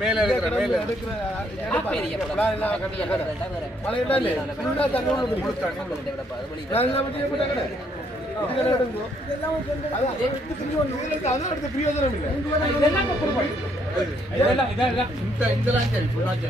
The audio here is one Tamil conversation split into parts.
மேல இருக்கிற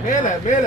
மேல மேல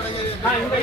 மேல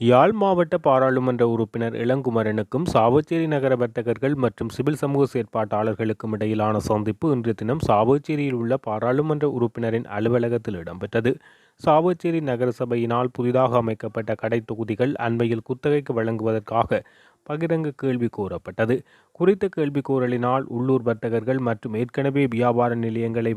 யாழ் மாவட்ட பாராளுமன்ற உறுப்பினர் இளங்குமரனுக்கும் சாவச்சேரி நகர வர்த்தகர்கள் மற்றும் சிவில் சமூக செயற்பாட்டாளர்களுக்கும் இடையிலான சந்திப்பு இன்றைய தினம் சாவச்சேரியில் உள்ள பாராளுமன்ற உறுப்பினரின் அலுவலகத்தில் இடம்பெற்றது. சாவச்சேரி நகரசபையினால் புதிதாக அமைக்கப்பட்ட கடை தொகுதிகள் அண்மையில் குத்தகைக்கு வழங்குவதற்காக பகிரங்க கேள்வி கூறப்பட்டது. குறித்த கேள்வி கூறலினால் உள்ளூர் வர்த்தகர்கள் மற்றும் ஏற்கனவே வியாபார நிலையங்களை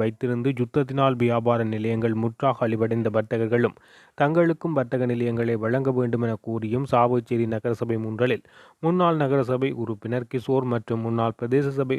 வைத்திருந்து யுத்தத்தினால் வியாபார நிலையங்கள் முற்றாக அழிவடைந்த வர்த்தகர்களும் தங்களுக்கும் வர்த்தக நிலையங்களை வழங்க வேண்டுமென கூறியும் சாவச்சேரி நகரசபை முன்றலில் முன்னாள் நகரசபை உறுப்பினர் கிஷோர் மற்றும் முன்னாள் பிரதேச சபை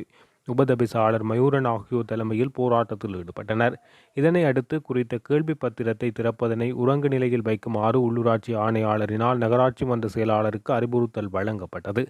உபதபிசாளர் மயூரன் ஆகியோர் தலைமையில் போராட்டத்தில் ஈடுபட்டனர். இதனை அடுத்து குறித்த கேள்வி பத்திரத்தை திறப்பதனை உறங்கு நிலையில் வைக்குமாறு உள்ளூராட்சி ஆணையாளரினால் நகராட்சி மன்ற செயலாளருக்கு அறிவுறுத்தல் வழங்கப்பட்டது.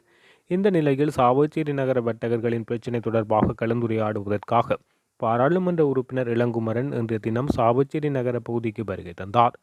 இந்த நிலையில் சாவச்சேரி நகர வர்த்தகர்களின் பிரச்சினை தொடர்பாக கலந்துரையாடுவதற்காக பாராளுமன்ற உறுப்பினர் இளங்குமரன் இன்றைய தினம் சாவச்சேரி நகர பகுதிக்கு வருகை தந்தார்.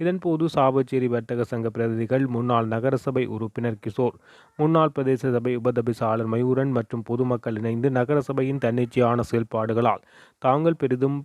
இதன்போது சாவச்சேரி வர்த்தக சங்க பிரதிநிதிகள் முன்னாள் நகரசபை உறுப்பினர் கிஷோர் முன்னாள் பிரதேச சபை உபதபிசாளர் மயூரன் மற்றும் பொதுமக்கள் இணைந்து நகரசபையின் தன்னிச்சையான செயல்பாடுகளால் தாங்கள் பெரிதும்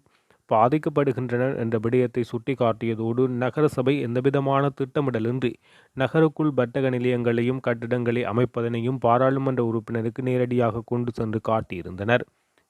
பாதிக்கப்படுகின்றனர் என்ற விடயத்தை சுட்டிக்காட்டியதோடு நகரசபை எந்தவிதமான திட்டமிடலின்றி நகருக்குள் வர்த்தக நிலையங்களையும் கட்டிடங்களை அமைப்பதனையும் பாராளுமன்ற உறுப்பினருக்கு நேரடியாக கொண்டு சென்று காட்டியிருந்தனர்.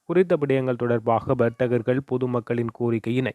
குறித்த விடயங்கள் தொடர்பாக வர்த்தகர்கள் பொதுமக்களின் கோரிக்கையினை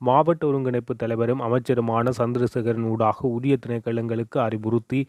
மாவட்ட ஒருங்கிணைப்பு தலைவரும் அமைச்சருமான சந்திரசேகரன் ஊடாக உரிய திணைக்களங்களுக்கு அறிவுறுத்தி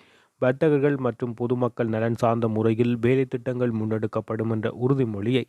வர்த்தகர்கள் மற்றும் பொதுமக்கள் நலன் சார்ந்த முறையில் வேலை திட்டங்கள் முன்னெடுக்கப்படும் என்ற உறுதிமொழியை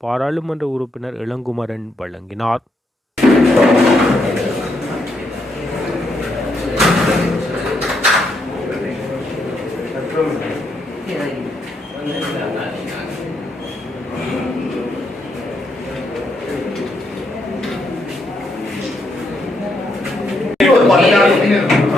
பாராளுமன்ற உறுப்பினர் இளங்குமரன் வழங்கினார்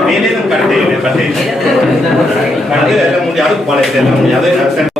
மேலேயும் கட்டை கட்டை கண்டு எல்லாம் முடியாது பல எல்லாம் முடியாது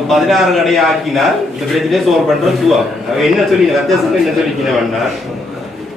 பதினாறு கடை ஆக்கினால் இந்த பிரச்சனையை சோர் பண்ற சுவா என்ன சொல்லி வித்தியாசம் என்ன சொல்லிக்கிறவன்னா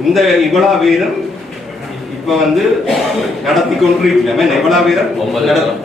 இந்த இவ்வளவு வீரம் இப்ப வந்து நடத்தி கொண்டிருக்கிறவன் இவ்வளவு வீரம் நடத்தி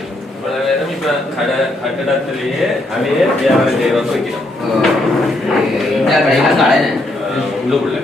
இப்ப கடை கட்டடத்திலேயே அவையே வியாபாரம் செய்யறோம் வைக்கிறோம் உள்ளுக்குள்ள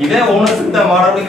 இதே ஓனர்ஷிப் தான் வாடகை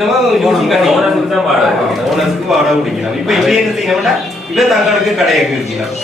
யோசிக்க ஓனர்ஸுக்கு தான் வாடகை. ஓனர்ஸ்க்கு வாடகை குடிக்கணும் இப்ப இப்ப என்ன செய்யணும்னா இவன் தங்களுக்கு கடையை இருக்கணும்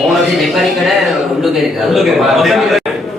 ஓனர்ஸ் கடை உள்ளுக்கு இருக்கு உள்ளுக்கு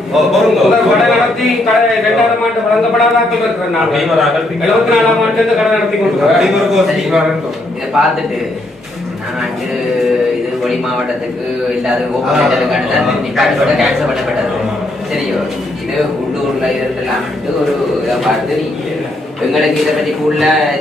இருக்கு. பொருங்க கடை நடத்தி கடை ரெண்டாயிரம் ஆண்டு வழங்கப்படாதாக்கள் இருக்கிறேன் நான் அப்படிங்கிறார்கள். எழுபத்தி நாலாம் ஆண்டு இந்த கடை நடத்தி கொண்டிருக்கிறேன் இதை பார்த்துட்டு வெளி மாவட்டத்துக்கு இல்லாத ஓப்பன் நிப்பாட்டோட கேன்சல் பண்ணப்பட்டது. சரியோ இது உள்ளூர்ல இருக்கலாம்ட்டு ஒரு இதை பார்த்து எங்களுக்கு இதை பற்றி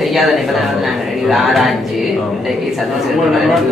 தெரியாத நிபந்தனை நாங்கள் ஆராய்ஞ்சு இன்றைக்கு சந்தோஷம்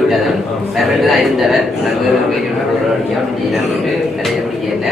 விட்டது பிறகு தான். இருந்தவர். பிறகு ஒரு வழியாக நிறைய முடியல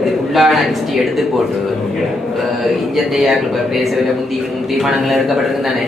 இதுக்குள்ளான லிஸ்ட் எடுத்து போட்டு இஞ்சத்தையாக இப்போ பேசவில்லை முந்தி தீர்மானங்கள் எடுக்கப்பட்டிருக்கு தானே?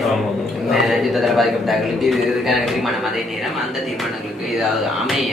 யுத்தத்தில் பாதிக்கப்பட்டார்களுக்கு இது இதுக்கான தீர்மானம் அதே நேரம். அந்த தீர்மானங்களுக்கு ஏதாவது அமைய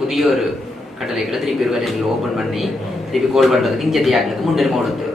புதிய ஒரு கட்டளைகளை திருப்பி ஒரு வரையில் ஓப்பன் பண்ணி திருப்பி கோல் பண்ணுறதுக்கு இஞ்சத்தையாங்களுக்கு முன்னுரிமை கொடுத்து.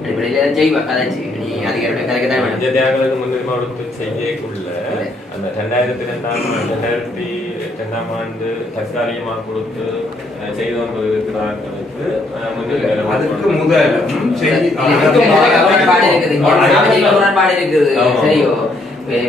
அடிப்படையில் ஜெய்வ கதைச்சு நீ அதிகாரியோட கலைக்க தான் வேணும். பஞ்சத்தியாங்களுக்கு முன்னுரிமை கொடுத்து செய்யக்குள்ள அந்த ரெண்டாயிரத்தி ரெண்டாம் ரெண்டாயிரத்தி ரெண்டாம் ஆண்டு தற்காலிகமாக கொடுத்து செய்து கொண்டு இருக்கிறார்களுக்கு அஹ், முன்னுரிமை அதுக்கு முதலும் செய்தி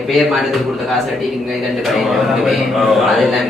பேர் மாற்றத்துக்கு கொடுத்த காசு கட்டி நீங்க ரெண்டு கடையில. அதெல்லாம்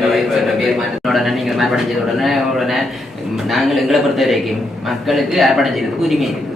பேர் மாற்ற உடனே நீங்கள் மேற்படைஞ்சது உடனே உடனே ம், நாங்கள் எங்களை பொறுத்த வரைக்கும் மக்களுக்கு ஏற்படைஞ்சதுக்கு உரிமை இருக்குது.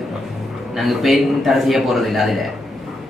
நாங்க பெண் தடை செய்ய போறது இல்லை அதுல.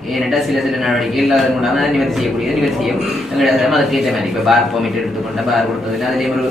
ஏனென்றா சில சில நடவடிக்கைகள் அது மூலமாக நிவர்த்தி செய்யக்கூடியது நிவர்த்தி செய்யும். எங்களுடைய அதில் அதுக்கு ஏற்ற மாதிரி இப்போ பார் பெர்மிட் எடுத்துக்கொண்ட பார் கொடுத்ததில்ல அதுலேயும் ஒரு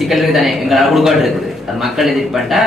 சிக்கல் தானே. எங்களால் கொடுக்காட்டு இருக்குது. அது மக்கள் எதிர்பட்டா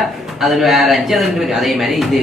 அதில் வேற அஞ்சு அது ரெண்டு பேரும். அதே மாதிரி இது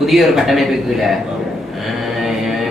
புதிய ஒரு கட்டமைப்புக்குள்ள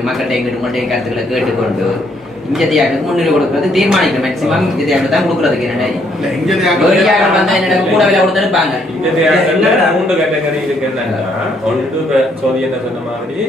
மக்கள்கிட்ட எங்கிட்ட உங்கள்கிட்ட கருத்துக்களை கேட்டுக்கொண்டு இஞ்சதியாருக்கு முன்னுரிமை கொடுக்கறது தீர்மானிக்கணும் மேக்சிமம் இஞ்சதியாருக்கு தான் கொடுக்கறதுக்கு என்னடா தியாகம் வந்தா கூட விலை கொடுத்துருப்பாங்க இந்த மூன்று கேட்டகரி இருக்கு என்னன்னா ஒன்று இப்ப சோதி என்ன சொன்ன மாதிரி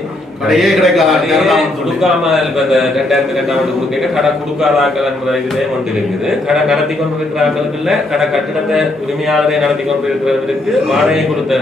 கடையே கிடைக்காத? கடையே கொடுக்காம இப்ப இந்த ரெண்டாயிரத்தி ரெண்டாம் ஆண்டு கொடுக்க கடை கொடுக்காதாக்கள் என்ற இதுவே ஒன்று இருக்குது. கடை நடத்தி கொண்டு இருக்கிறார்களுக்கு இல்ல கடை கட்டிடத்தை உரிமையாளரை நடத்தி கொண்டு இருக்கிறவருக்கு வாடகை கொடுத்த.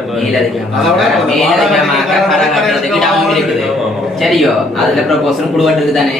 சரியோ அதுல ப்ரொபோசல் கொடுவட்டிருக்கு தானே.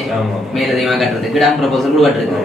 மேலதிகமாக கட்டுறதுக்கு இடம் ப்ரொபோசல் கொடுவட்டிருக்கு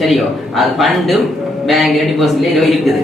சரியோ? அது பண்டும் பேங்க் டிபாசிட்ல ஏதோ இருக்குது.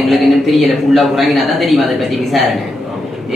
எங்களுக்கு இன்னும் தெரியல. ஃபுல்லா குறைங்கினா தான் தெரியும். அதை பத்தி விசாரணை.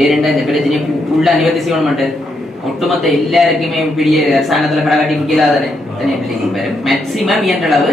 ஏனென்றா இந்த பிரச்சனையை ஃபுல்லா நிவர்த்தி செய்ய மாட்டேன் ஒட்டுமொத்த எல்லாருக்குமே பெரிய அரசாங்கத்துல கடை கட்டி நிக்கலாதானே மேக்சிமம் என்ற அளவு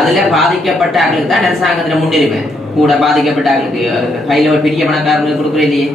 அதுல பாதிக்கப்பட்ட ஆளுக்கு தான் அரசாங்கத்துல முன்னுரிமை. கூட பாதிக்கப்பட்ட ஆளுக்கு கையில ஒரு பெரிய பணக்காரங்களுக்கு கொடுக்குற இல்லையே?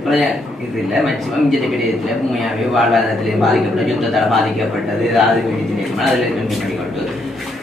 புரியுதா? இது இல்ல மேக்சிமம் இஞ்சத்தை பெரியதுல உண்மையாவே வாழ்வாதாரத்திலே பாதிக்கப்பட்ட யுத்தத்தால் பாதிக்கப்பட்டது ஏதாவது பிரச்சனை அதில் கொஞ்சம் பண்ணிக்கொண்டு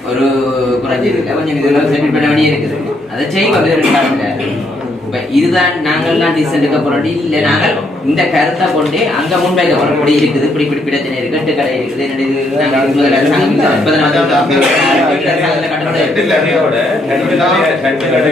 ஒரு குறைஞ்சது இல்லை கொஞ்சம் இதில் செட்டில் பண்ண வேண்டிய இருக்குது அதை செய்வோம் வேறு இப்ப இதுதான் நாங்கள்லாம் டிசென்ட்டுக்கு போறோம் இல்ல நாங்கள் இந்த கருத்தை கொண்டு அங்க முன்வைக்க போறோம் இப்படி இருக்குது இப்படி இப்படி பிரச்சனை இருக்கு எட்டு கடை இருக்குது என்னோட இது நாங்க இது முதல்ல அரசாங்கம் இந்த முப்பதாம் தேதி அரசாங்கத்துல கட்டணம் இல்ல, கடையோட ரெண்டு கடை ரெண்டு கடை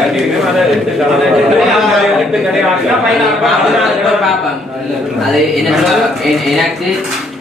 கட்டியிருக்கு அதை என்ன எனக்கு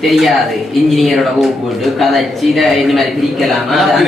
தெரியாது. இன்ஜினியரோட போட்டு கதைச்சு இதை இந்த மாதிரி பிரிக்கலாமா? அது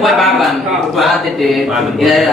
போய் பார்ப்போம். பார்த்துட்டு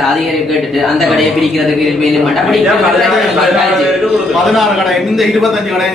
அதிகாரி கேட்டுட்டு அந்த கடையை பிரிக்கிறதுக்கு மேலும் பதினாறு கடை இந்த இருபத்தஞ்சு கடை.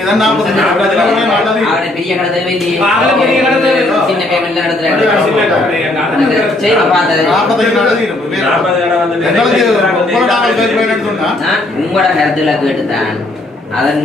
அவனை பெரிய கடை. சின்ன பேமெண்ட்ல நடத்துறாங்க? சரி பார்த்தது உங்களோட கருத்துல கேட்டுதான். அதன்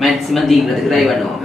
மேக்சிமம் தீர்க்கிறதுக்கு ட்ரை பண்ணுவோம்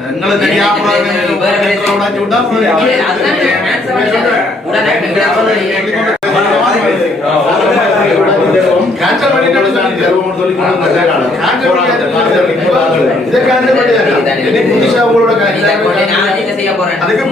இதை செய்ய போறேன்? அதுக்கு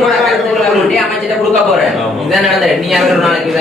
அமைச்சிட்ட கொடுக்க போறேன். ஆமா. இதான் நடந்தது. நீ யாரோ ஒரு நாளைக்கு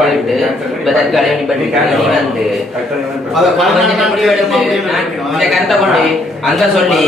போயிட்டு, இப்ப தற்காலிக நீ பண்ணி நீ வந்து இந்த கருத்தை கொண்டு அங்க சொல்லி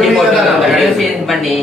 நீ negotiation பண்ணி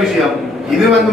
விஷயம். இது வந்து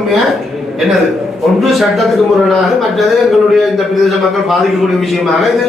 என்னது? ஒன்று சட்டத்துக்கு முரணாக மற்றது எங்களுடைய இந்த பிரதேச மக்கள் பாதிக்கக்கூடிய விஷயமாக இது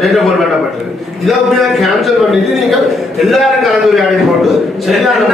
டேட்டா போல் பண்ணப்பட்டது இதை அப்படியே கேன்சல் பண்ணிட்டு நீங்கள் எல்லாரும் கலந்துரையாடி போட்டு சரியான?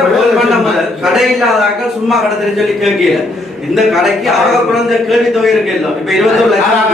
கடை இல்லாதாக்கள் சும்மா கடை சொல்லி கேட்கல. இந்த கடைக்கு ஆக குறைந்த கேள்வி தொகை இருக்கு இல்ல. இப்ப இருபத்தொரு லட்சம்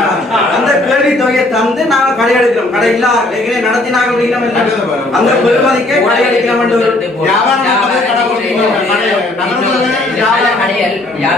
அந்த கேள்வி தொகையை தந்து நாங்க கடை எடுக்கிறோம். கடை இல்ல ஏற்கனவே நடத்தினாங்க அப்படிங்கிற. அந்த பெருமதிக்கே கடை எடுக்கிறோம்.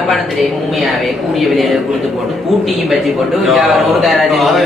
யாழ்ப்பாணத்திலே உண்மையாவே கூடிய விலையில கொடுத்து போட்டு பூட்டியும் வச்சு போட்டு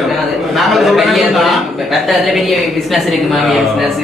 சொல்றது பெரிய பிசினஸ் இருக்கு? மாமிய பிசினஸ்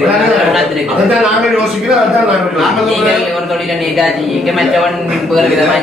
ஒரு தொழிலை நீட்டாச்சு இங்க மற்றவன் வேறு விதமா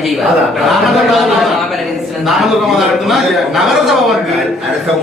மாம்பழ business. நாம சொல்ற மாதிரி எடுத்தோம்னா நகரசபை வந்து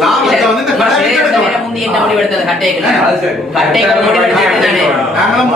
நாமத்தை வந்து இந்த கடை இல்ல, எடுக்கணும். முந்தி என்ன முடிவெடுத்தது கட்டைகள். கட்டைகள் முடிவெடுத்தது தானே. நாங்களும்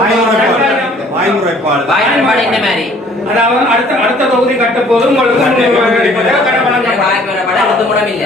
வாய்முறைப்பாடு வாய்ப்பாடு. என்ன மாதிரி? அதாவது அடுத்த அடுத்த தொகுதி கட்ட போது உங்களுக்கு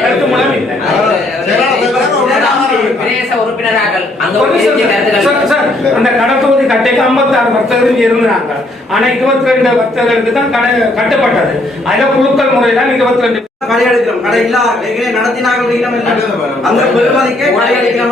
அடுத்த முடம் இல்லை. அங்க அந்த கடை தொகுதி கட்டைக்கு 56 வர்த்தகர்கள் இருந்தாங்க ஆனா 22 வர்த்தகர்களுக்கு தான் கடை கட்டப்பட்டது. அதுல குழுக்கள் முறையில 22 கடை எடுக்கிறோம் கடை இல்ல மாதிரி இல்ல. அந்த பெருமதிக்கே கடை எடுக்கிறோம்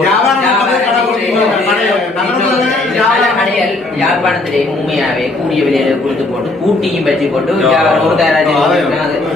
வியாபாரம் நடக்குது, கடை போட்டு கடை நகரசபை வியாபாரம் கடைகள் யாழ்ப்பாணத்திலே உண்மையாவே கூடிய விலையில கொடுத்து போட்டு கூட்டியும் வச்சு போட்டு ஒரு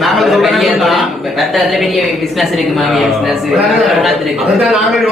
நாங்கள் சொல்றது பெரிய பிசினஸ் இருக்கு மாவிய பிசினஸ் நாங்கள் நாங்கள்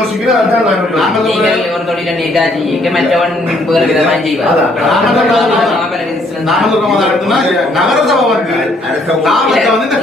நாங்கள் நீங்கள் ஒரு தொழில நீதா செய்யுங்க மற்றவன் வேறு விதமா செய்வார் நகரசபை வந்து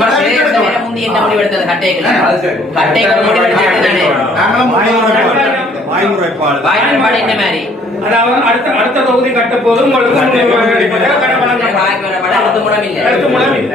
என்ன மாதிரி? அதாவது அடுத்த அடுத்த தொகுதி கட்ட போது உங்களுக்கு கடை வழங்கப்படும் அடுத்த முடம் இல்லை.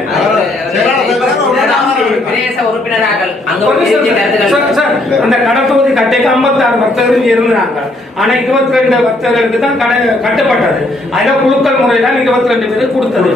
அந்த கடை தொகுதி கட்டைக்கு 56 வர்த்தகர்கள் இருந்தாங்க. ஆனா 22 வர்த்தகர்களுக்கு தான் கடை கட்டப்பட்டது. அதுல குழுக்கள் முறையில 22 பேருக்கு கொடுத்தது.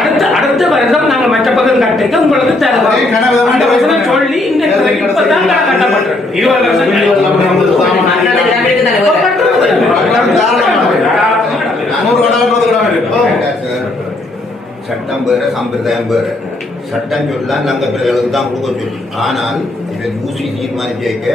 அடுத்த அடுத்த வருடம் நாங்க மற்ற பக்கம் கட்டைக்கு உங்களுக்கு தருவோம் அந்த சொல்லி இந்த இப்பதான் கடை கட்டப்பட்டது இருபது வருஷம் மற்ற எல்லாம் இருக்கு தானே வேற. நானூறு கடை வைக்கிறது கூட இருக்கு. சட்டம் வேற சம்பிரதாயம் வேற. சட்டம் சொல்லலாம் லங்க பிள்ளைகளுக்கு தான் கொடுக்க சொல்லி. ஆனால் இதை யூசி தீர்மானிக்க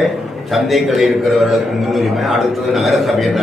சந்தைகள் இருக்கிறவர்களுக்கு முன்னுரிமை அடுத்தது நகர சபையில்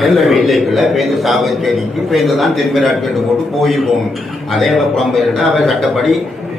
நல்ல இல்லைக்குள்ள பேருந்து சாவச்சேரிக்கு பேருந்து தான் தென்பிராட்டு போட்டு கோயில் போகணும் அதே புறம்பெயர்ந்து அவை சட்டப்படி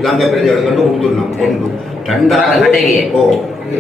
லங்க பிள்ளைகளுக்கு வந்து கொடுத்துடணும். ஒன்று. ரெண்டாவது. ஓ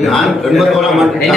நான் எண்பத்தோராம் ஆண்டு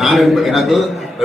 நான் எனக்கு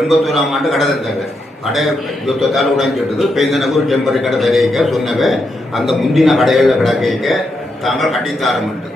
எண்பத்தோராம் ஆண்டு கடை இருந்தாங்க கடை யுத்தத்தால் உடைஞ்சிட்டது பெய்தனக்கு ஒரு டெம்பரரி கடை தெரிவிக்க சொன்னவ அந்த முந்தின கடைகளில் கடை கேட்க தாங்கள் கட்டித்தாரம்ட்டு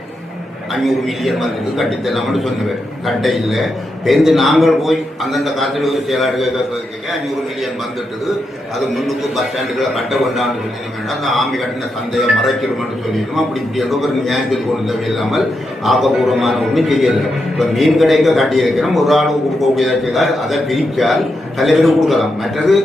அஞ்சூறு மில்லியன் வந்துட்டு கட்டித்தரலாம்னு சொன்னவர் கட்டை இல்லை. பெய்ந்து நாங்கள் போய் அந்தந்த காலத்தில் ஒரு செயலாளர்கள் கேட்க அஞ்சூறு மில்லியன் வந்துட்டது. அது முன்னுக்கு பஸ் ஸ்டாண்டுகளை கட்ட வேண்டாம்னு சொல்லி வேண்டாம் அந்த ஆம்பி கட்டின சந்தையை மறைக்கிறோம்னு சொல்லிடணும் அப்படி இப்படி ஏதோ ஒரு நியாயத்தில் கொண்டு இல்லாமல் ஆக்கப்பூர்வமான ஒன்றும் செய்யலை. இப்போ மீன் கடைக்கு கட்டியிருக்கிறோம் ஒரு ஆளுக்கு கொடுக்கக்கூடியதாக செய்தால் அதை பிரித்தால் தலைவருக்கு கொடுக்கலாம். மற்றது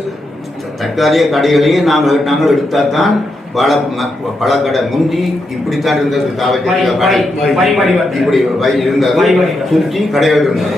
தற்காலிக கடைகளையும் நாங்கள் நாங்கள் எடுத்தால் தான் பல பழக்கடை முந்தி இப்படித்தான் இருந்தது தாவச்சேரி. இப்படி வை இருந்தது. சுற்றி கடைகள் இருந்தது.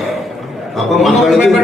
அப்ப மக்களுக்கு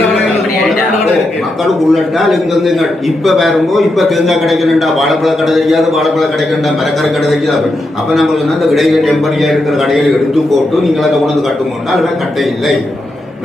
மக்களுக்கு உள்ளட்டால் இங்கிருந்து இங்க இப்ப பாருங்கோ இப்ப தேங்காய் கிடைக்கணுண்டா வாழைப்பழ கடை தெரியாது வாழைப்பழ கிடைக்கணுண்டா மரக்கரை கடை தெரியாது. அப்ப நம்ம சொன்னா அந்த இடையில டெம்பரியா இருக்கிற கடைகளை எடுத்து போட்டு நீங்கள் அதை உணர்ந்து கட்டுமோண்டா அதுவே கட்டை இல்லை.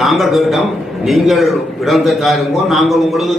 நாங்கள் கேட்டோம் நீங்கள் இடத்தை தாருங்கோ நாங்கள் உங்களுக்கு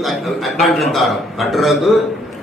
அட்வான்ஸ்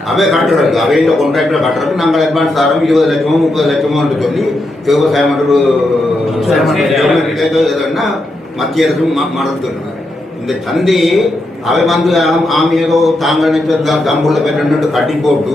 தாரோம் கட்டுறதுக்கு அவை கட்டுறதுக்கு அவையில கான்ட்ராக்டர் கட்டுறதுக்கு நாங்கள் அட்வான்ஸ் தரோம். இருபது லட்சமோ முப்பது லட்சமோன்னு சொல்லி விவசாயம் கேட்கறதுன்னா மத்திய அரசு ம- மறந்துடுறது இந்த சந்தையை அவை வந்து ஆம்- ஆமியதோ தாங்க நினைச்ச தம்புள்ள பேர் ரெண்டு கட்டி போட்டு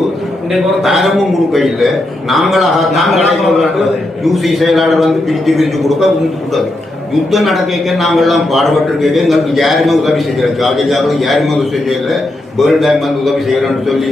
தரமும் கொடுக்க இல்லை. நாங்களாக நாங்களாக யூசி செயலாளர் வந்து பிரித்து பிரித்து கொடுக்க கொடுக்காது. யுத்தம் நடக்க நாங்கள்லாம் பாடுபட்டு எங்களுக்கு யாருமே உதவி செய்யலை. ஜாகிஜாக்களும் யாருமே உதவி செய்யல. வேர்ல்ட் பேங்க் வந்து உதவி செய்யறோம்னு சொல்லி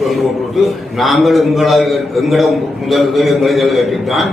சொல்லி போட்டு நாங்கள் எங்களை எங்களோட முதல் உதவி எங்களை இதில் வச்சுத்தான்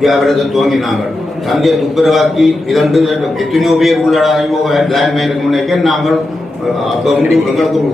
வியாபாரத்தை துவங்கினாங்க தந்தையை துப்புரவாக்கி இதன்று எத்தனையோ பேர் உள்ளடாயோ லேண்ட் மைனுக்கு முன்னே நாங்கள் அப்போ வந்து எங்களுக்கு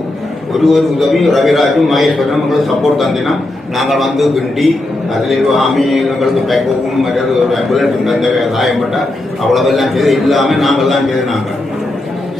ஒரு ஒரு ஒரு உதவி ரவிராஜும் மகேஸ்வரனும் எங்களுக்கு சப்போர்ட் தந்தினா நாங்கள் வந்து கிண்டி அதில் ஒரு ஆமி எங்களுக்கு பேக்கோவும் மற்றது ஒரு ஆம்புலன்ஸ் தந்த காயப்பட்டால் அவ்வளவெல்லாம் செய்து இல்லாமல் நாங்கள் தான் செய்தினாங்க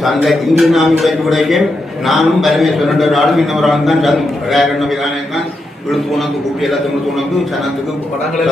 சந்தை இந்தியன் ஆமி உடைக்கு உடைக்க நானும் பரமேஸ்வரன் ஒரு ஆளும் இன்னொரு ஆளும் தான் ரேகண்ண விதானம் தான் இழுத்து கொண்டு கூட்டி எல்லாத்தையும் கொண்டு சனத்துக்கு படங்களை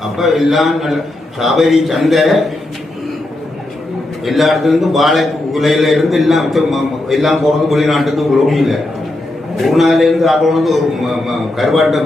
அப்போ எல்லாம் சாவேரி சந்தை எல்லா இடத்துல இருந்து வாழை குலையில இருந்து எல்லாம் எல்லாம் போறது வெளிநாட்டுக்கு இருந்து ஆக்கள் வந்து ஒரு கருவாட்டை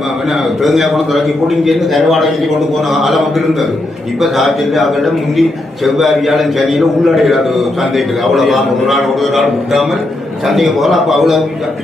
தேங்காய் பணம் தொடக்கி போட்டு இங்கேருந்து கருவாடை ஏற்றி கொண்டு போன காலம் மட்டும் இருந்தது. இப்போ சாட்சியில் அவர்கிட்ட முந்தி செவ்வாய் வியாழன் சனியில் உள்ளடைகிறார் சந்தைக்கு. அவ்வளோ வாங்க ஒரு நாள் ஒரு நாள் விட்டாமல் சந்தைக்கு போகலாம். அப்போ அவ்வளோ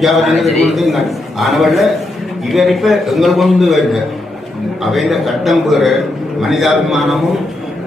வியாபாரம் ஆனவல்ல இவர் இப்போ எங்களுக்கு வந்து வைங்க. அவைந்த சட்டம் பேர் மனிதாபிமானமும்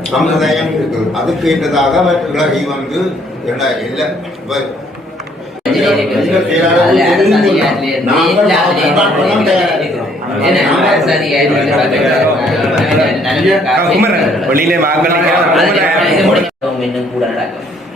சம்பிரதாயம் இருக்குது அதுக்கு ஏற்றதாக அவர் விலகி வந்து இல்லை வெளியிலே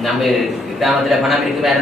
நம்ம கிராமத்துல பணம் இருக்கு வேற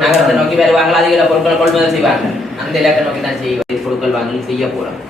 நகரத்தை நோக்கி வருவாங்களா அதிக பொருட்கள் கொள்முதல் செய்வாங்க அந்த இலக்கை நோக்கி தான் செய்வாங்க பொருட்கள் வாங்கி செய்ய போறோம்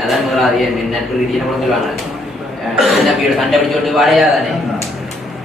அதான் முதலாவது நட்பு ரீதியான பொருட்கள் வாங்கலாம் நம்பியோட சண்டை பிடிச்சு விட்டு வரையாதானே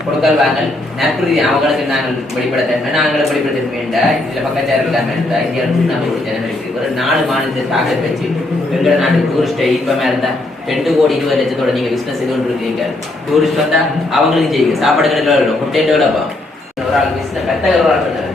கொடுக்கல் வாங்கல் நட்பு அவங்களுக்கு நாங்கள் வெளிப்படத்தன்மை நாங்களும் வெளிப்பட வேண்டாம் இதுல பக்கத்தார் இல்லாம இருந்தா இந்தியாவில் நம்ம ஒரு ஜனம் இருக்கு ஒரு நாலு மாநில தாக்கத்தை வச்சு எங்களோட நாட்டு டூரிஸ்ட் இப்பமா இருந்தா ரெண்டு கோடி இருபது லட்சத்தோட நீங்க பிசினஸ் இது ஒன்று இருக்கீங்க டூரிஸ்ட் வந்தா அவங்களுக்கும் செய்யுங்க சாப்பாடு கடையில் முட்டை டெவலப் ஆகும் ஒரு ஆள் பிசினஸ் பெத்தகர் ஒரு ஆள் சொன்னார்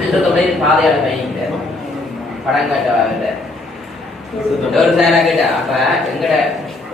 இந்த தொழில் படம் காட்ட ஒரு சாரா கேட்டா அப்ப எங்கட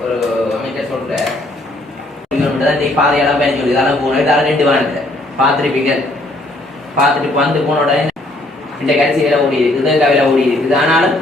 ஒரு அமைச்சர் சொல்ற நீ பாதையாள பையன் சொல்லி. இதெல்லாம் போன இதெல்லாம் ரெண்டு வாங்க பார்த்துருப்பீங்க. பார்த்துட்டு வந்து போன உடனே இந்த கடைசி வேலை ஓடி இருக்குது வேலை ஓடி இருக்குது ஆனாலும்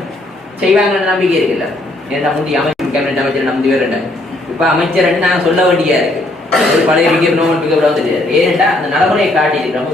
செய்வாங்கன்னு நம்பிக்கை இருக்குல்ல. ஏன்னா முந்தி அமைச்சர் கேபினட் அமைச்சர் நம்பி வரேன் இப்ப அமைச்சர் நான் சொல்ல வேண்டியா இருக்கு. ஒரு பழைய பிக்கப் நோவன் பிக்கப் வந்துட்டு ஏன்டா அந்த நடைமுறையை காட்டி இருக்கிறோம்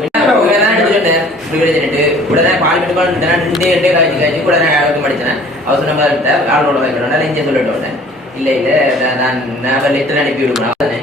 உடனே பால் கட்டு ரெண்டே ரெண்டே காய்ச்சி காய்ச்சி உடனே அளவுக்கு படிச்சேன். அவர் சொன்ன மாதிரி ஆளோட வைக்கிறோம் இங்கே சொல்லிட்டு வந்தேன் இல்ல இல்ல நான் நான் நான் லெட்டர் அனுப்பி விடுவேன்?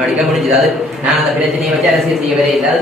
படிக்க முடிஞ்சது. அது நான் அந்த பிரச்சனையை வச்சு அரசியல் செய்ய வரை இல்லை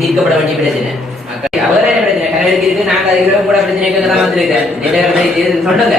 தீர்க்கப்பட வேண்டிய பிரச்சனை. மக்கள் அவரே பிரச்சனை? கணவருக்கு இருக்கு நாங்க கூட பிரச்சனை தான் வந்திருக்கேன் சொல்லுங்க.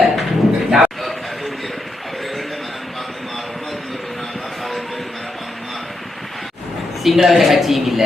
சிங்களவற்ற கட்சியும் இல்ல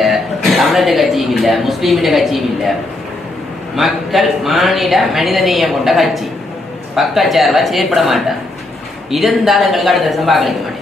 தமிழற்ற கட்சியும் இல்ல முஸ்லீமிட்ட கட்சியும் இல்ல. மக்கள் மானிட மனிதநேயம் கொண்ட கட்சி. பக்கச்சார்பா செயற்பட மாட்டான் இருந்தாலும் எங்களுக்கு அடுத்த சம்பாதிக்க மாட்டேன்.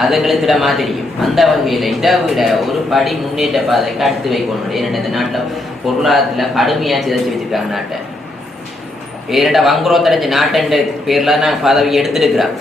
அது எங்களுக்கு தெரியும். அந்த வகையில் இதை விட ஒரு படி முன்னேற்ற பாதைக்கு அடுத்து வைக்கணும் ஏன்னா இந்த நாட்டில் பொருளாதாரத்தில் கடுமையாக சிதைச்சு வச்சுருக்காங்க நாட்டை. ஏன்னா வங்குரோத்தடைஞ்ச நாட்டை பேர்ல நான் பதவி எடுத்துருக்குறான்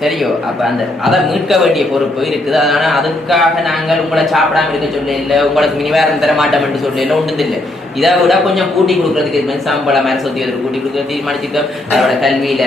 சரியோ அப்ப அந்த அதை மீட்க வேண்டிய பொறுப்பு இருக்குது. அதனால அதுக்காக நாங்கள் உங்களை சாப்பிடாம இருக்க சொல்ல இல்லை உங்களுக்கு மினிவேரம் தர மாட்டோம் என்று சொல்ல இல்லை ஒன்றும் இல்லை. இதை விட கொஞ்சம் கூட்டி கொடுக்கறதுக்கு இது சம்பளம் மேல சொத்தி கூட்டி கொடுக்க தீர்மானிச்சிருக்கோம். அதோட கல்வியில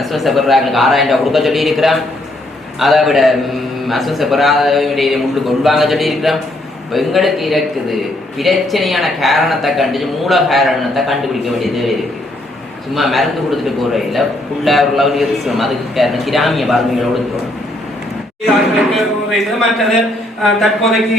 அஸ்வசப்படுறாங்களுக்கு ஆறாயிரம் ரூபாய் கொடுக்க சொல்லி இருக்கிறோம் அதை விட அஸ்வசப்படுறாங்க முள்ளு கொள்வாங்க சொல்லி இருக்கிறோம் எங்களுக்கு இருக்குது. பிரச்சனையான காரணத்தை கண்டு மூல காரணத்தை கண்டுபிடிக்க வேண்டியது இருக்குது சும்மா மருந்து கொடுத்துட்டு போற இல்ல. ஃபுல்லா ஒரு லெவல் இருக்கும் அதுக்கு காரணம் கிராமிய பால்மிகளோடு தோணும் ஒரு இது மற்றது தற்போதைக்கு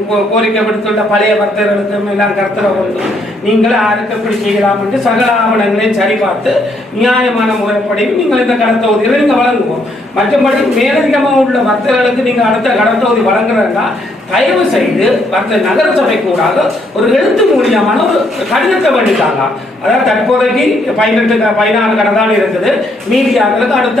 கோ- கோரிக்கை விடுத்துள்ள பழைய பக்தர்களுக்கும் எல்லாம் கருத்தில் கொண்டு நீங்கள் யாருக்கு எப்படி என்று சகல ஆவணங்களையும் சரிபார்த்து நியாயமான முறைப்படி நீங்கள் இந்த கடத்தொகுதிகளை நீங்கள் வழங்குவோம். மற்றபடி மேலதிகமாக உள்ள பக்தர்களுக்கு நீங்கள் அடுத்த கடத்தொகுதி வழங்குறதா தயவு செய்து மற்ற நகர சபை கூடாக ஒரு எழுத்து மூலியமான ஒரு கடிதத்தை வேண்டிட்டாங்க அதாவது தற்போதைக்கு பதினெட்டு க- பதினாறு கடை தான் இருக்குது. மீடியாக்களுக்கு அடுத்த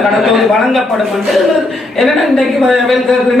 கடத்தோடு வழங்கப்படும் என்று என்னன்னா இன்றைக்கு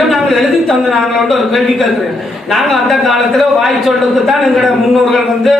நாங்கள் எழுதி தந்த நாங்களோட ஒரு கேள்வி கேட்கிறேன். நாங்கள் அந்த காலத்தில் வாய் சொல்லுக்கு தான் எங்களோட முன்னோர்கள் வந்து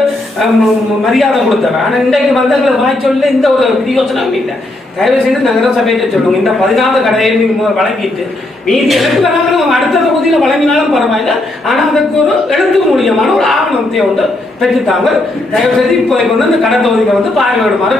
மரியாதை கொடுத்தவன் ஆனால் இன்றைக்கு வந்து எங்களை வாய் சொல்ல இந்த ஒரு பிரயோசனமும் இல்லை. தயவு செய்து நகர சபையிட்ட சொல்லுங்க. இந்த பதினாறு கடையை நீங்க வழங்கிட்டு மீதி எழுத்துக்களாக நம்ம அடுத்த தொகுதியில் வழங்கினாலும் பரவாயில்ல. ஆனால் அதுக்கு ஒரு எழுத்து மூலியமான ஒரு ஆவணத்தை வந்து பெற்றுத்தாங்க. தயவு செய்து இப்போ வந்து இந்த கடை தொகுதியை வந்து பார்வையிடுமாறு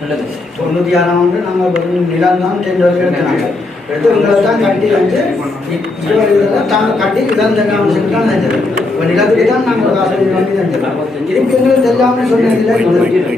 சொல்லுங்க. தொண்ணூத்தி ஆறாம் ஆண்டு நாங்கள் வெறும் நிலம் தான் டெண்டர் எடுத்தாங்க எடுத்து உங்களை தான் கட்டி வந்து இருபது கட்டி இடம் சொல்லி தான் செஞ்சது நிலத்துக்கு தான் நாங்கள் காசு வாங்கி திருப்பி எங்களுக்கு சொன்னதில்லை.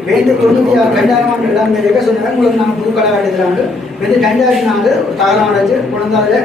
வேண்டு தொண்ணூத்தி ஆறு ரெண்டாயிரம் ஆண்டு இடம் சொன்னாங்க. உங்களுக்கு நாங்கள் புது கடை வந்து ரெண்டாயிரத்தி நாலு ஒரு தகவல் குழந்தையில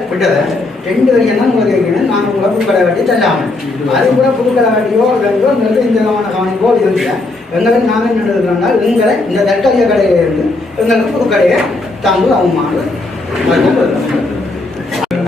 ரெண்டு வரைக்கும் தான் உங்களுக்கு கேட்கணும் நாங்கள் உங்களை புது கடை தள்ளாமல் அது கூட புது கடை கட்டியோ எங்களுக்கு இந்த விதமான கவனிப்போ இல்லை எங்களுக்கு நாங்கள் என்ன எடுக்கிறோம்னா உங்களை இந்த தட்டறிய கடையிலிருந்து எங்களுக்கு புது கடையை தாங்க அவமானம்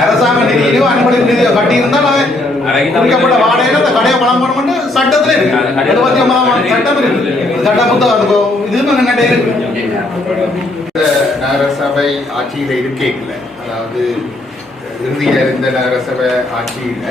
அரசாங்க நிதியிலோ அன்பளிப்பு நிதியோ கட்டியிருந்தா நாங்கள் குறிக்கப்பட்ட வாடகையில அந்த கடையை வழங்கணும்னு சட்டத்துல இருக்கு. இருபத்தி ஒன்பதாம் சட்டம் இருக்கு. சட்ட புத்தகம் இது என்கிட்ட இருக்கு? நகரசபை ஆட்சியில் இருக்கேங்கல அதாவது இறுதியில் இருந்த நகரசபை ஆட்சியில்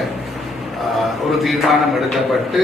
ஒரு தீர்மானம் எடுக்கப்பட்டு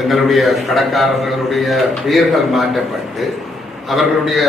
எங்களுடைய கடைக்காரர்களுடைய பெயர்கள் மாற்றப்பட்டு அவர்களுடைய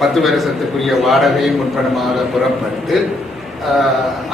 பத்து வருஷத்துக்குரிய வாடகையும் முன்பணமாக புறப்பட்டு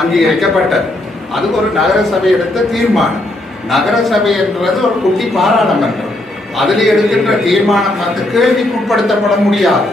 அங்கீகரிக்கப்பட்டது. அது ஒரு நகரசபை எடுத்த தீர்மானம். நகரசபை என்றது ஒரு குட்டி பாராளுமன்றம். அதில் எடுக்கின்ற தீர்மானம் வந்து கேள்விக்குட்படுத்தப்பட முடியாது.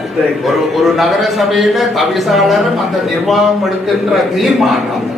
ஒரு ஒரு நகர சபையில தவிசாளரும் அந்த நிர்வாகம் எடுக்கின்ற தீர்மானம்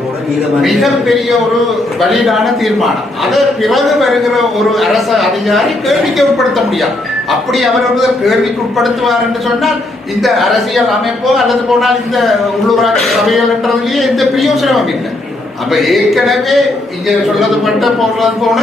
மிகப்பெரிய ஒரு வலிதான தீர்மானம். அதை பிறகு வருகிற ஒரு அரசு அதிகாரி கேள்விக்கு உட்படுத்த முடியாது. அப்படி அவர் வந்து கேள்விக்கு உட்படுத்துவார் என்று சொன்னால் இந்த அரசியல் அமைப்போ அல்லது போனால் இந்த உள்ளூராட்சி சபைகள் என்றதுலேயே எந்த பிரயோசனமும் இல்லை. அப்ப ஏற்கனவே இங்க சொல்லப்பட்ட போறது போன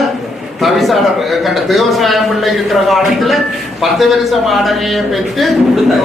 தவிசாளர் கண்ட தேவசாயம் பிள்ளை இருக்கிற காலத்துல பத்து வருஷம் ஆடகையை பெற்று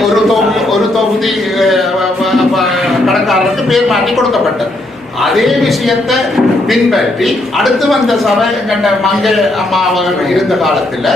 ஒரு தொகு ஒரு தொகுதி அஹ், கணக்காரருக்கு பேர் மாற்றி கொடுக்கப்பட்டது. அதே விஷயத்தை பின்பற்றி அடுத்து வந்த சபை கண்ட மங்கை அம்மா அவர்கள் இருந்த காலத்துல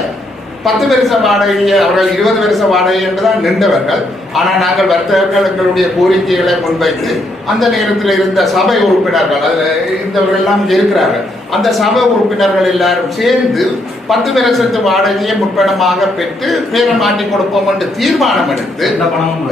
பத்து வருஷ வாடகையை அவர்கள் இருபது வருஷ வாடகை என்றுதான் நின்றவர்கள். ஆனால் நாங்கள் வர்த்தகர்கள் எங்களுடைய கோரிக்கைகளை முன்வைத்து அந்த நேரத்தில் இருந்த சபை உறுப்பினர்கள் அதில் இருந்தவர்கள் எல்லாம் இங்கே இருக்கிறார்கள். அந்த சபை உறுப்பினர்கள் எல்லாரும் சேர்ந்து பத்து வருஷத்து வாடகையை முற்படமாக பெற்று பேரை மாட்டி கொடுப்போம் என்று தீர்மானம் எடுத்து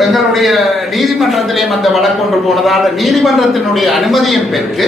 எங்களுடைய நீதிமன்றத்திலேயும் அந்த வழக்கொன்று போனதால் நீதிமன்றத்தினுடைய அனுமதியும் பெற்று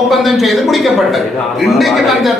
ஒப்பந்தம் செய்து முடிக்கப்பட்டது. இன்றைக்கு வந்த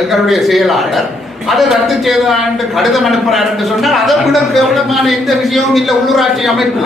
எங்களுடைய செயலாளர் அதை ரத்து செய்தாண்டு கடிதம் அனுப்புறார் என்று சொன்னால் அதை விட கேவலமான எந்த விஷயமும் இல்லை உள்ளூராட்சி அமைப்பு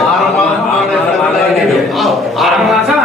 மாசம்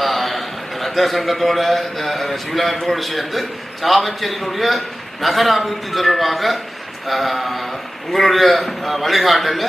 ஆஹ், ரத்த சங்கத்தோட இந்த சேர்ந்து சாவச்சேரியினுடைய நகர அபிவிருத்தி தொடர்பாக ஆஹ், உங்களுடைய ஆஹ், வழிகாட்டலில்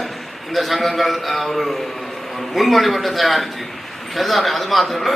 இந்த சங்கங்கள் ஒரு ஒரு முன்மொழிவட்டை தயாரிச்சு சரிதானே அது மாத்திரமில்ல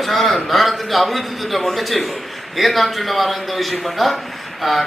நகரத்துக்கு அபிவிருத்தி திட்டம் ஒன்று செய்வோம். ஏன் நான் சொல்ல வர இந்த விஷயம் பண்ணால்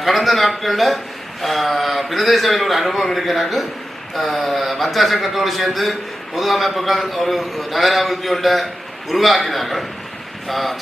கடந்த நாட்களில் பிரதேசவில் ஒரு அனுபவம் இருக்கு எனக்கு. மத்திய சங்கத்தோடு சேர்ந்து பொது அமைப்புகள் ஒரு நகர அபிவிருத்தியோட உருவாக்கினார்கள்.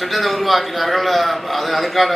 திட்டத்தை உருவாக்கினார்கள். அது அதுக்கான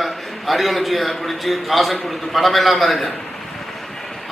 அடியோலஜியை பிடிச்சி காசை கொடுத்து படம் எல்லாம் வரைஞ்சாங்க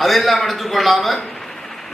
அதையெல்லாம் எடுத்துக்கொள்ளாமல்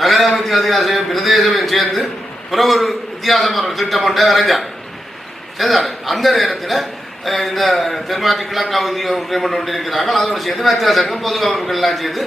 நகர அதிகாரியும் பிரதேசமும் சேர்ந்து பிற ஒரு வித்தியாசமான ஒரு திட்டம் ஒன்றை வரைஞ்சாங்க சரிதானே அந்த நேரத்தில் இந்த தென்மாட்டி கிழக்காவுதி ஒன்றியம் ஒன்று இருக்கிறார்கள். அதோடு சேர்ந்து மத்திய சங்கம் பொது அமைப்புகள் எல்லாம் சேர்ந்து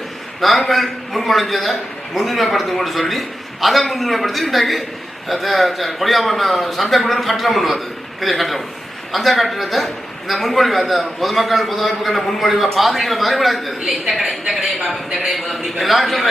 நாங்கள் முன்மொழிஞ்சதை முன்னுரிமைப்படுத்தும் கொண்டு சொல்லி அதை முன்னுரிமைப்படுத்தி இன்றைக்கு கொடியாமன் சந்தைக்குள்ள கட்டணம் ஒன்று வந்தது. பெரிய கட்டணம். அந்த கட்டணத்தை இந்த முன்மொழிவு அந்த பொதுமக்கள் பொது அமைப்புகள் முன்மொழிவை பாதிக்கிற மாதிரி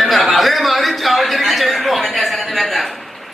என்ன, அதே மாதிரி சாவச்சேரிக்கு செய்வோம்.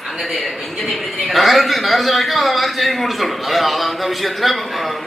மத்திய சங்கத்து நகரத்துக்கு நகர சபைக்கும் அதை மாதிரி செய்யணும்னு சொல்றேன். அதான் அந்த விஷயத்துல அஹ்,